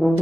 Halo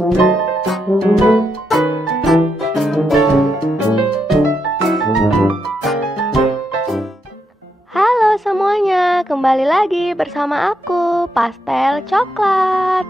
semuanya, kembali lagi bersama aku, Pastel Coklat.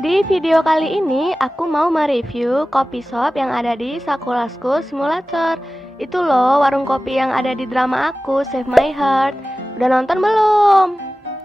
Di video kali ini, aku mau mereview kopi shop yang ada di Sakura School Simulator. Itu loh, warung kopi yang ada di drama aku, Save My Heart. Udah nonton belum?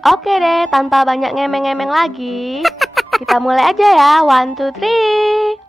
Oke deh, tanpa banyak ngemeng-ngemeng lagi, kita mulai aja ya. One, two, three.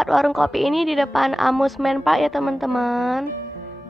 Buat warung kopi ini di depan Amusement Park ya teman-teman.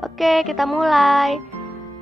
Oke, kita mulai.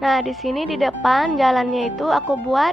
Nah, di sini di depan jalannya itu aku buat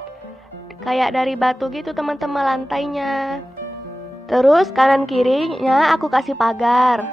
kayak dari batu gitu teman-teman lantainya. Terus kanan kirinya aku kasih pagar.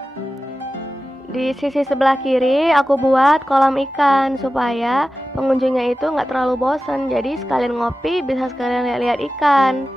Di sisi sebelah kiri aku buat kolam ikan supaya pengunjungnya itu nggak terlalu bosan. Jadi sekalian ngopi bisa sekalian lihat-lihat ikan.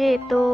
Gitu.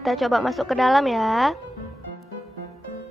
Kita coba masuk ke dalam ya.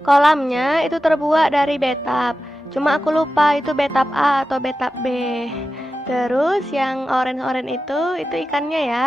Kolamnya itu terbuat dari betap. Cuma aku lupa itu betap A atau betap B. Terus yang orange-orange itu itu ikannya ya,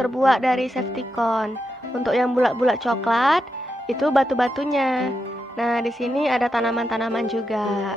terbuat dari safety cone. Untuk yang bulat-bulat coklat itu batu-batunya. Nah, di sini ada tanaman-tanaman juga.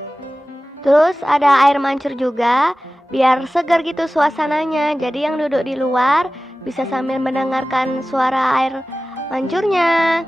Terus ada air mancur juga, biar segar gitu suasananya. Jadi yang duduk di luar bisa sambil mendengarkan suara air mancurnya.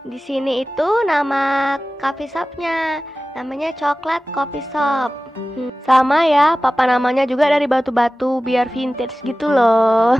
Di sini itu nama coffee shopnya, namanya Coklat Coffee Shop. Hmm, sama ya, papa namanya juga dari batu-batu biar vintage gitu loh.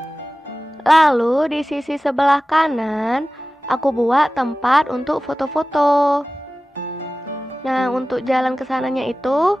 Lalu di sisi sebelah kanan, aku buat tempat untuk foto-foto. Nah, untuk jalan ke sananya itu,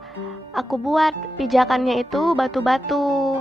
aku buat pijakannya itu batu-batu.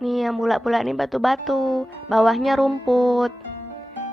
Nih yang bulat-bulat ini batu-batu, bawahnya rumput.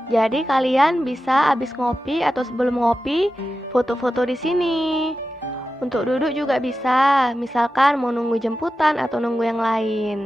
Jadi kalian bisa habis ngopi atau sebelum ngopi foto-foto di sini. Untuk duduk juga bisa, misalkan mau nunggu jemputan atau nunggu yang lain.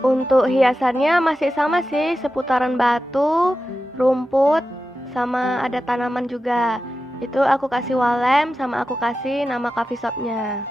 Untuk hiasannya masih sama sih, seputaran batu, rumput, sama ada tanaman juga. Itu aku kasih walem sama aku kasih nama coffee shopnya.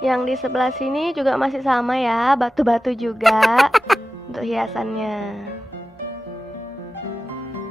Yang di sebelah sini juga masih sama ya, batu-batu juga untuk hiasannya.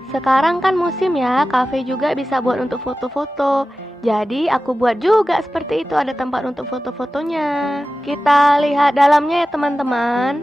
Sekarang kan musim ya, cafe juga bisa buat untuk foto-foto. Jadi aku buat juga seperti itu ada tempat untuk foto-fotonya. Kita lihat dalamnya ya teman-teman.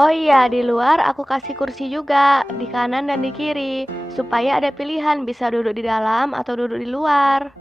Oh iya, di luar aku kasih kursi juga di kanan dan di kiri supaya ada pilihan bisa duduk di dalam atau duduk di luar.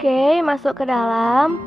Oke, masuk ke dalam.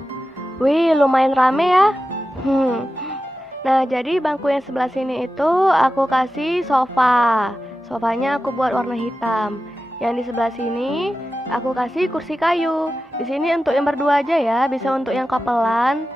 Wih, lumayan rame ya. Hmm. Nah, jadi bangku yang sebelah sini itu aku kasih sofa. Sofanya aku buat warna hitam. Yang di sebelah sini aku kasih kursi kayu. Di sini untuk yang berdua aja ya, bisa untuk yang kapelan.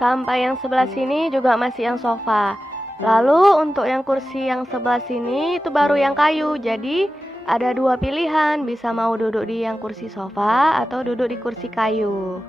Sampai yang sebelah sini juga masih yang sofa. Lalu untuk yang kursi yang sebelah sini itu baru yang kayu. Jadi ada dua pilihan, bisa mau duduk di yang kursi sofa atau duduk di kursi kayu.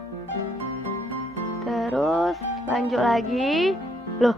Terus lanjut lagi. Loh,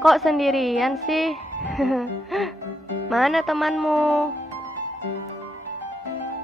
kok sendirian sih? Mana temanmu?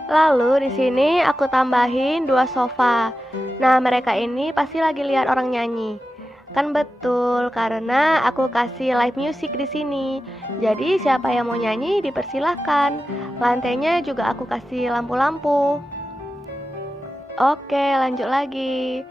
Lalu di sini aku tambahin dua sofa. Nah, mereka ini pasti lagi lihat orang nyanyi. Kan betul, karena aku kasih live music di sini. Jadi siapa yang mau nyanyi dipersilahkan. Lantainya juga aku kasih lampu-lampu. Oke, lanjut lagi.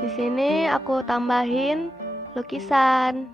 Di sini aku tambahin lukisan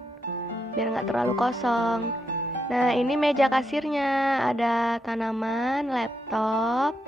biar nggak terlalu kosong. Nah, ini meja kasirnya, ada tanaman, laptop.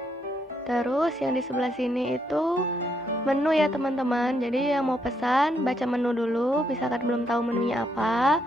Terus yang di sebelah sini itu menu ya teman-teman. Jadi yang mau pesan baca menu dulu, misalkan belum tahu menunya apa.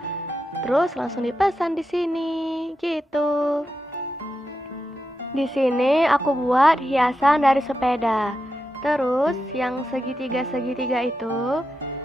Terus langsung dipesan di sini, gitu. Di sini aku buat hiasan dari sepeda. Terus yang segitiga-segitiga itu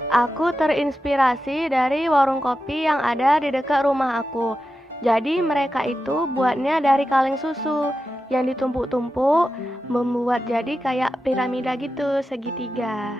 aku terinspirasi dari warung kopi yang ada di dekat rumah aku. Jadi mereka itu buatnya dari kaleng susu yang ditumpuk-tumpuk membuat jadi kayak piramida gitu segitiga.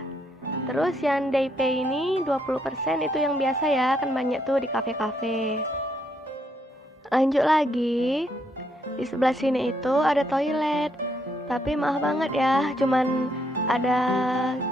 Terus yang pay ini 20% itu yang biasa ya, kan banyak tuh di kafe-kafe. Lanjut lagi. Di sebelah sini itu ada toilet. Tapi maaf banget ya, cuman ada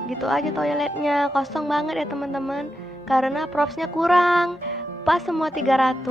gitu aja toiletnya, kosong banget ya teman-teman. Karena propsnya kurang pas semua 300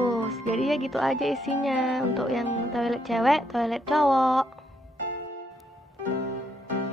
jadi ya gitu aja isinya untuk yang toilet cewek toilet cowok.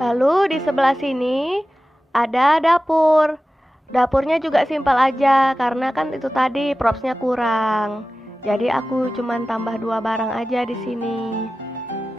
Lalu di sebelah sini ada dapur. Dapurnya juga simpel aja karena kan itu tadi propsnya kurang. Jadi aku cuman tambah dua barang aja di sini.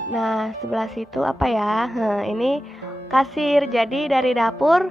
Nah sebelah situ apa ya? Ini kasir. Jadi dari dapur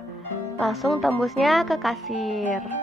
langsung tembusnya ke kasir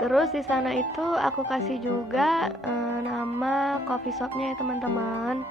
Terus di sana itu aku kasih juga uh, nama coffee shopnya ya teman-teman.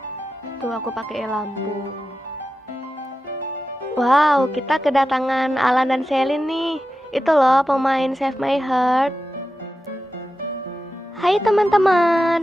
Tuh aku pakai lampu. Wow, kita kedatangan Alan dan Selin nih. Itu loh pemain Save My Heart. Hai teman-teman.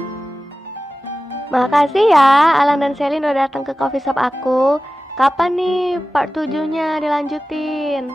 Makasih ya Alan dan Selin udah datang ke coffee shop aku. Kapan nih part 7-nya dilanjutin?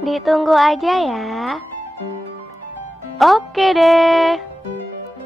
Ditunggu aja ya. Oke deh.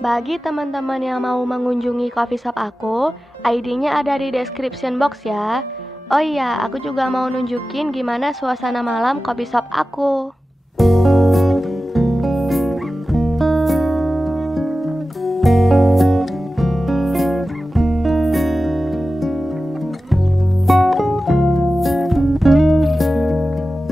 Bagi teman-teman yang mau mengunjungi coffee shop aku, ID-nya ada di description box ya. Oh iya, aku juga mau nunjukin gimana suasana malam coffee shop aku.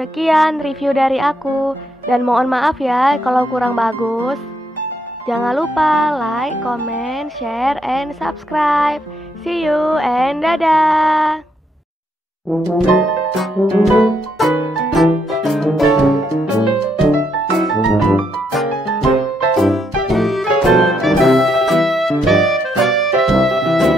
Sekian review dari aku, dan mohon maaf ya kalau kurang bagus. Jangan lupa like, comment, share, and subscribe. See you and dadah.